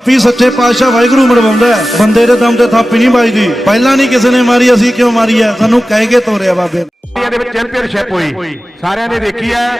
ਵੀ ਸੱਚੇ ਪਾਤਸ਼ਾਹ ਵਾਹਿਗੁਰੂ ਮਰਵਾਉਂਦਾ ਬੰਦੇ ਦੇ ਦਮ ਤੇ ਥਾਪੀ ਨਹੀਂ ਵੱਜਦੀ। ਪਹਿਲਾਂ ਨਹੀਂ ਕਿਸੇ ਨੇ ਮਾਰੀ, ਅਸੀਂ ਕਿਉਂ ਮਾਰੀ ਹੈ? ਸਾਨੂੰ ਕਹਿ ਕੇ ਤੋਰਿਆ ਬਾਬੇ। ਇੰਡੀਆ ਦੇ ਵਿੱਚ ਚੈਂਪੀਅਨਸ਼ਿਪ ਹੋਈ। ਸਾਰਿਆਂ ਨੇ ਦੇਖੀ ਹੈ।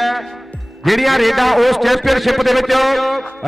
ਜਿਹੜੀਆਂ ਰੇਡਾਂ ਉਸ ਚੈਂਪੀਅਨਸ਼ਿਪ ਦੇ ਵਿੱਚ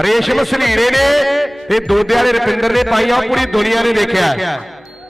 ਰੇਸ਼ਮ ਸਲੀਰੇ ਨੇ ਤੇ ਦੋਦੇ ਵਾਲੇ ਰੁਪਿੰਦਰ ਨੇ ਪਾਈਆਂ ਪੂਰੀ ਦੁਨੀਆ ਨੇ ਦੇਖਿਆ।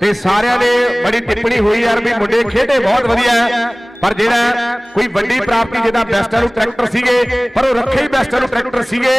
ਤੇ ਸਾਰਿਆਂ ਨੇ ਬੜੀ ਟਿੱਪਣੀ ਹੋਈ ਯਾਰ ਵੀ ਮੁੰਡੇ ਖੇਡੇ, ਬਹੁਤ ਵਧੀਆ। ਪਰ ਜਿਹੜਾ ਕੋਈ ਵੱਡੀ ਪ੍ਰਾਪਤੀ ਜਿਹਦਾ ਬੈਸਟਾਂ ਨੂੰ ਟਰੈਕਟਰ ਸੀਗੇ ਪਰ ਉਹ ਰੱਖੇ ਹੀ ਬੈਸਟਾਂ ਨੂੰ ਟਰੈਕਟਰ ਸੀਗੇ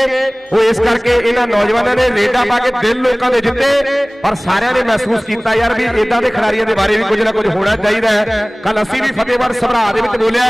ਉਹ ਇਸ ਕਰਕੇ ਇਹਨਾਂ ਨੌਜਵਾਨਾਂ ਨੇ ਰੇਡਾਂ ਪਾ ਕੇ ਦਿਲ ਲੋਕਾਂ ਦੇ ਜਿੱਤੇ ਪਰ ਸਾਰਿਆਂ ਨੇ ਮਹਿਸੂਸ ਕੀਤਾ ਯਾਰ ਵੀ ਇਦਾਂ ਦੇ ਖਿਡਾਰੀਆਂ ਦੇ ਬਾਰੇ ਵੀ ਕੁਝ ਨਾ ਕੁਝ ਹੋਣਾ ਚਾਹੀਦਾ ਹੈ। ਕੱਲ ਅਸੀਂ ਵੀ ਫਤਿਹਗੜ੍ਹ ਸਭਰਾ ਦੇ ਵਿੱਚ ਬੋਲਿਆ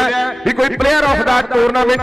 ਵੀ ਕੋਈ ਪਲੇਅਰ ਆਫ ਦਾ ਟੂਰਨਾਮੈਂਟ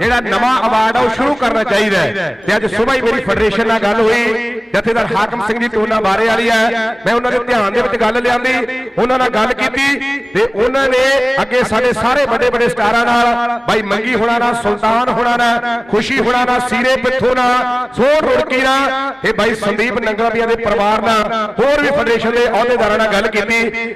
ਜਿਹੜਾ ਨਵਾਂ ਅਵਾਰਡ ਆ ਉਹ ਸ਼ੁਰੂ ਕਰਨਾ ਚਾਹੀਦਾ ਹੈ। ਤੇ ਅੱਜ ਸਵੇਰ ਹੀ ਮੇਰੀ ਫੈਡਰੇਸ਼ਨ ਨਾਲ ਗੱਲ ਹੋਈ ਜਥੇਦਾਰ ਹਾਕਮ ਸਿੰਘ ਜੀ ਟੋਨਾ ਬਾਰੇ ਵਾਲੀ ਹੈ। ਮੈਂ ਉਹਨਾਂ ਦੇ ਧਿਆਨ ਦੇ ਵਿੱਚ ਗੱਲ ਲਿਆਂਦੀ ਉਹਨਾਂ ਨਾਲ ਗੱਲ ਕੀਤੀ ਤੇ ਉਹਨਾਂ ਨੇ ਅੱਗੇ ਸਾਡੇ ਸਾਰੇ ਵੱਡੇ ਵੱਡੇ ਸਟਾਰਾਂ ਨਾਲ, ਬਾਈ ਮੰਗੀ ਹੋਣਾ ਨਾਲ, ਸੁਲਤਾਨ ਹੋਣਾ ਨਾਲ, ਖੁਸ਼ੀ ਹੋਣਾ ਨਾਲ, ਸੀਰੇ ਪਿੱਥੋਂ ਨਾਲ ਸੋਹਣ ਰੁੜਕੀ ਨਾਲ ਤੇ ਬਾਈ ਸੰਦੀਪ ਨੰਗਲਪੀਆ ਦੇ ਪਰਿਵਾਰ ਨਾਲ, ਹੋਰ ਵੀ ਫੈਡਰੇਸ਼ਨ ਦੇ ਅਹੁਦੇਦਾਰਾਂ ਨਾਲ ਗੱਲ ਕੀਤੀ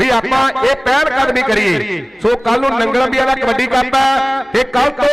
ਵੀ ਆਪਾਂ ਇਹ ਪਹਿਲ ਕਦਮੀ ਕਰੀਏ। ਸੋ ਕੱਲ ਨੂੰ ਨੰਗਲਪੀਆ ਦਾ ਕਬੱਡੀ ਕੱਪ ਹੈ ਤੇ ਕੱਲ ਤੋਂ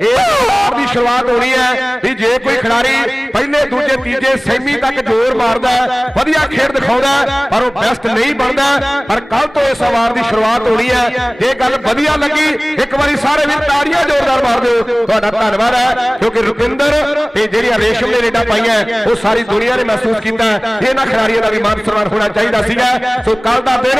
ਇਹ ਦੌਰ ਦੀ ਸ਼ੁਰੂਆਤ ਹੋਣੀ ਹੈ ਵੀ ਜੇ ਕੋਈ ਖਿਡਾਰੀ ਪਹਿਲੇ ਦੂਜੇ ਤੀਜੇ ਸੈਮੀ ਤੱਕ ਜ਼ੋਰ ਮਾਰਦਾ ਵਧੀਆ ਖੇਡ ਦਿਖਾਉਂਦਾ ਪਰ ਉਹ ਬੈਸਟ ਨਹੀਂ ਬਣਦਾ ਪਰ ਕੱਲ ਤੋਂ ਇਸ ਅਵਾਰਡ ਦੀ ਸ਼ੁਰੂਆਤ ਹੋਣੀ ਹੈ। ਜੇ ਗੱਲ ਵਧੀਆ ਲੱਗੀ। ਇੱਕ ਵਾਰੀ ਸਾਰੇ ਵੀਰ ਤਾੜੀਆਂ ਜ਼ੋਰਦਾਰ ਮਾਰ ਦਿਓ। ਤੁਹਾਡਾ ਧੰਨਵਾਦ ਹੈ ਕਿਉਂਕਿ ਰੁਪਿੰਦਰ ਤੇ ਜਿਹੜੀਆਂ ਰੇਸ਼ਮ ਨੇ ਰੇਡਾਂ ਪਾਈਆਂ ਉਹ ਸਾਰੀ ਦੁਨੀਆ ਨੇ ਮਹਿਸੂਸ ਕੀਤਾ। ਇਹਨਾਂ ਖਿਡਾਰੀਆਂ ਦਾ ਵੀ ਮਾਨ ਸਨਮਾਨ ਹੋਣਾ ਚਾਹੀਦਾ ਸੀਗਾ। ਸੋ ਕੱਲ ਦਾ ਦਿਨ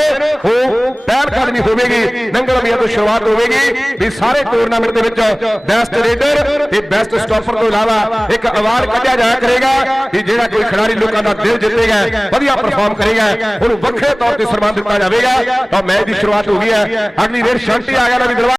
ਉਹ ਪਹਿਲ ਕਦਮੀ ਹੋਵੇਗੀ। ਨੰਗਲ ਮੀਆਂ ਤੋਂ ਸ਼ੁਰੂਆਤ ਹੋਵੇਗੀ। ਵੀ ਸਾਰੇ ਟੂਰਨਾਮੈਂਟ ਦੇ ਵਿੱਚ ਬੈਸਟ ਰੇਡਰ ਤੇ ਬੈਸਟ ਸਟਾਪਰ ਤੋਂ ਇਲਾਵਾ ਇੱਕ ਅਵਾਰਡ ਕੱਢਿਆ ਜਾਇਆ ਕਰੇਗਾ ਕਿ ਜਿਹੜਾ ਕੋਈ ਖਿਡਾਰੀ ਲੋਕਾਂ ਦਾ ਦਿਲ ਜਿੱਤੇਗਾ, ਵਧੀਆ ਪਰਫਾਰਮ ਕਰੇਗਾ, ਉਹਨੂੰ ਵੱਖਰੇ ਤੌਰ ਤੇ ਸਨਮਾਨ ਦਿੱਤਾ ਜਾਵੇਗਾ। ਤਾਂ ਮੈਚ ਦੀ ਸ਼ੁਰੂਆਤ ਹੋ ਗਈ ਹੈ। ਅਗਲੀ ਰੇਡ ਸ਼ਾਂਤੀ ਆ ਗਿਆ ਨਾ ਵੀ